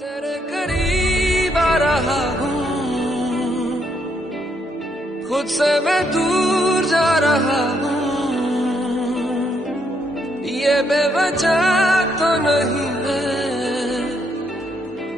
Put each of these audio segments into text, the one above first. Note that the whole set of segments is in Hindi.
तेरे करीब आ रहा हूँ। खुद से मैं दूर जा रहा हूँ। ये बेवजह तो नहीं है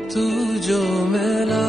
तू जो मेरा।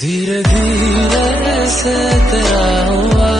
धीरे धीरे से तेरा हुआ।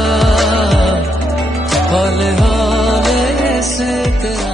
हाल हाल से तेरा